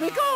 We go.